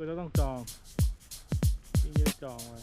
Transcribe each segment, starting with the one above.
ดูแล้วต้องจองที่ยืดจองไว้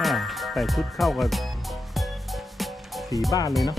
อ่าใส่ชุดเข้ากับสีบ้านเลยเนาะ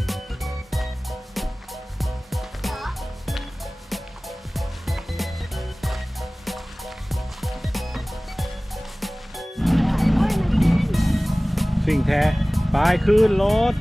สิ่งแท้ ไปขึ้นรถ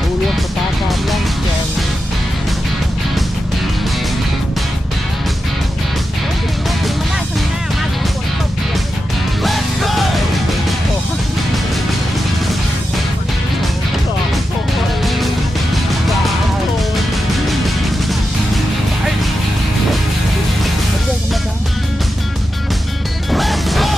ผู้ร่วม ส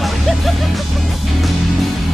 Ha ha ha!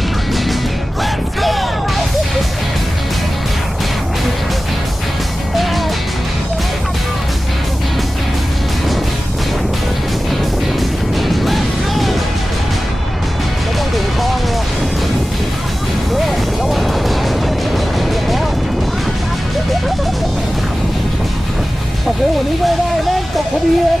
โอ้โหวันนี้ไม่ได้แม่งตกพอดีเลย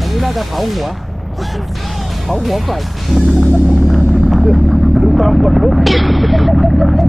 อันนี้น่าจะเผาหัว เผาหัวก่อนดูความกดลุก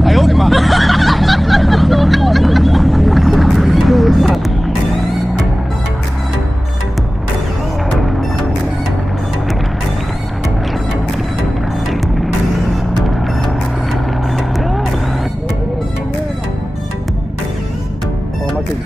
ไอ้โอ้ยมาดูสัตว์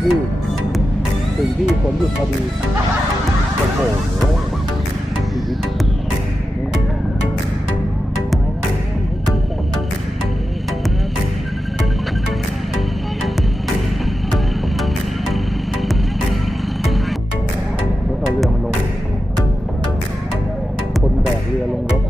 ที่ถึงที่ฝนหยุดพอดีโอ้โหชีวิตรถเอเรือลงคนแบกเรือลงรถ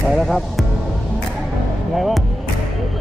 ไปแล้วครับ ไงวะ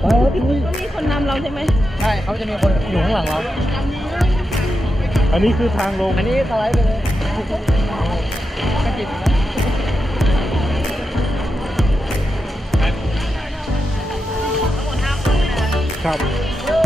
ไปแล้วพี่ก็มีคนนำเราใช่ไหมใช่เขาจะมีคนอยู่ข้างหลังเรา อันนี้คือทางลงอันนี้สไลด์ไปเลยก็จิบนะครับ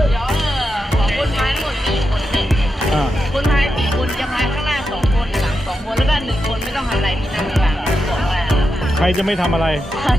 เดี๋ยวเออของคนพายทั้งหมดสี่คนเนี่ยอ่าคนพายสี่คนจะพายข้างหน้าสองคนหลังสองคนแล้วก็หนึ่งคนไม่ต้องทำอะไรที่นั่งกลางบอกว่าใครจะไม่ทำอะไร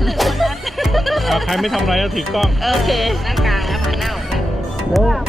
หนึ่งคนนั้น อ่าใครไม่ทำอะไรก็ถือกล้อง โอเคนั่งกลางแล้วผ่านหน้าออกไปแล้ว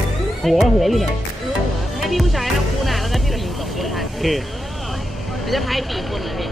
หัวหัวอยู่ไหน รู้หัวให้พี่ผู้ชายนั่งคู่หน้าแล้วก็พี่ผู้หญิงสองคนพายโอเคเราจะพายสี่คนเหรอพี่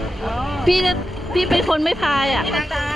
พี่จะพี่เป็นคนไม่พายอะ พี่นั่งกลาง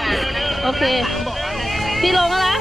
โอเค บอกว่านั่งพี่ลงแล้วนะ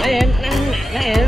ไม่เห็นนั่งไม่เห็น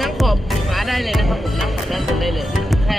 นั่งขอบสีฟ้าได้เลยนะครับผมนั่งขอบด้านบนได้เลยแค่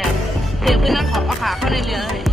เดี๋ยวขึ้นนั่งขอบเอาขาเข้าในเรือเลย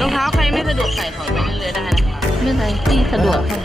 รองเท้าใครไม่สะดวกใส่ถอดไว้ในเรือได้นะคะไม่เป็นไรพี่สะดวกค่ะ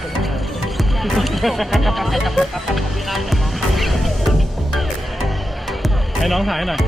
ให้น้องถ่ายหน่อย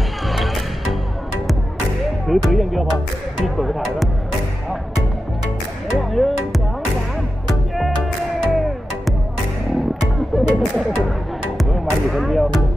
ถือถืออย่างเดียวพอนี่เปิดไปถ่ายแล้วเอาหนึ่งสองสามเย้เออมาอยู่คนเดียวน้ำ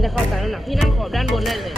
มันจะเข้าใจน้ำหนักพี่นั่งขอบด้านบนได้เลย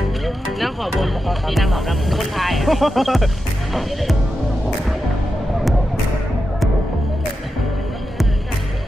นั่งขอบบนพี่นั่งขอบด้านบนคนไทยอะ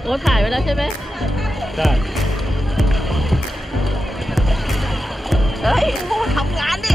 โอ้ถ่ายไว้แล้วใช่ไหมได้เฮ้ยโมทำงานดิ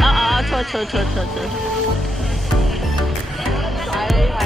เอาเอาเอาโชษโทษโทษโทษโทษไปเลยไป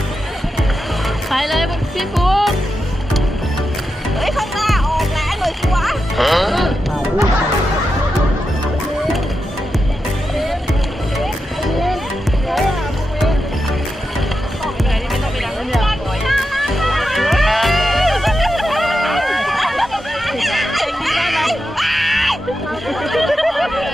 ไปเลยพี่ฟุ๊กเฮ้ย ข้างหน้า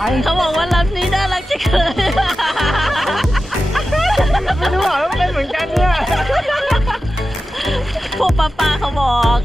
ไปเขาบอกว่าลำนี้น่ารักจังเลยไม่รู้อะมันเป็นเหมือนกันเนี่ยพวกป้าป้าเขาบอก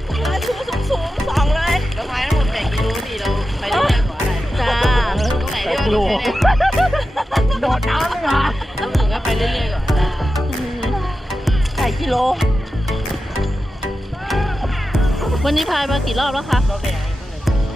ชูสูงสูงๆสองเลยเราพายทั้งหมด8กิโลพี่เราไปเรื่อยๆกว่าอะไรจ้าตรงไหนที่ว่าเราใช้ได้โดดน้ำเลยอะต้องถึงก็ไปเรื่อยๆก่อนใส่กิโล วันนี้พายมากี่รอบแล้วคะเราแดง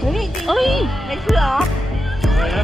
เฮ้ยจริงเอ้ยไม่เชื่อ เหรอ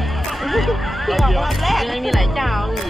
ที่ออกรอบแรกยังมีหลายเจ้าอยู่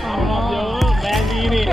เดี๋ยวแรงดีนี่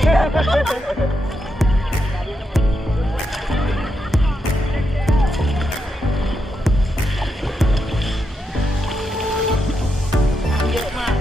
เยอะมาก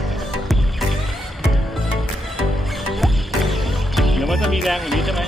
เดี๋ยวมันจะมีแรงอย่างนี้ใช่ไหม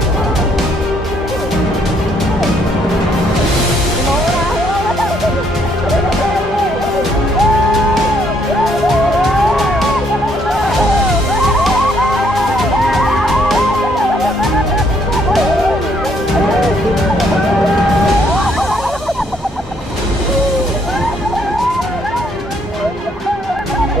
ใ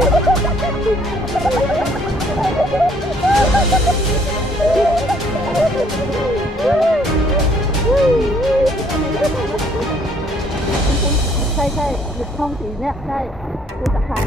ช่ใช่หยุดช่องสีเนี่ยใช่ดูสักครั้ง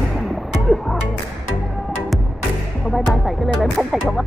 เขาใบบานใส่ก็เลยใบบานใส่เขาว่า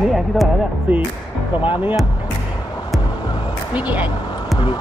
นนี้แอนที่เท่าไหร่แล้วเนี่ยสี่ประมาณนี้อะมีกี่แอคไม่รู้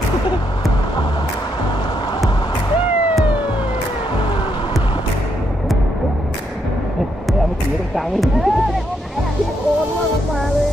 เอ๊ะเอามาขี่ตรงกลางไม่ดีที่โอนว่ามันมาเลย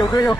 ออยู่คืออยู่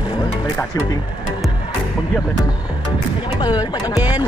โอ้ยบรรยากาศชิลจริงคนเยียบเลย ยังไม่เปิดเปิดตอนเย็น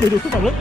ดูดูฝั่งนู้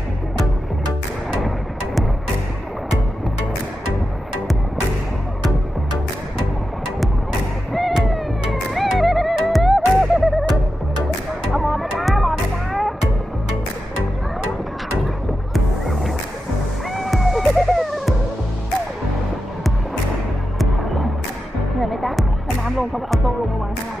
นื่อยไหมจ๊ะถ้าน้ำลงเขาก็เอาโต๊ะลงมาวางข้างล่าง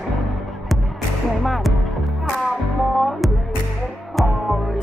เหนื่อยมากมอนเลยคอย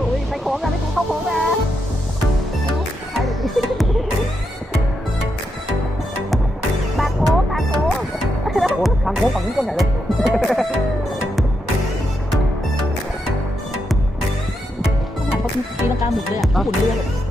อุ้ยไปโค้งกันไม่ถูกเข้าโค้งนะไปเลยตาโค้งตาโค้งโอ้ทางโค้งฝั่งนี้ก็ใหญ่เลยข้างหลังเขาตีลังกาหมุนเลยอะหมุนเรือเลย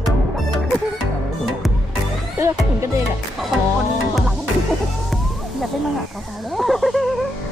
อยากได้มั่งอะเขาตายแล้ว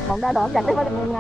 มองได้หรออยากได้มาจากมึงไง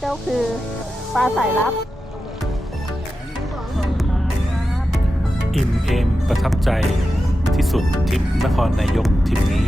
เจ้าคือปลาสายลับอิ่มเอมประทับใจที่สุดทริปนครนายกทริปนี้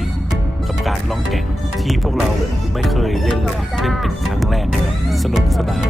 กับการล่องแก่งที่พวกเราไม่เคยเล่นเลยเล่นเป็นครั้งแรกนะครับสนุกสนาน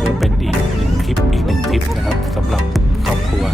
ก็เป็นอีกหนึ่งคลิปอีกหนึ่งทริปนะครับสำหรับครอบครัว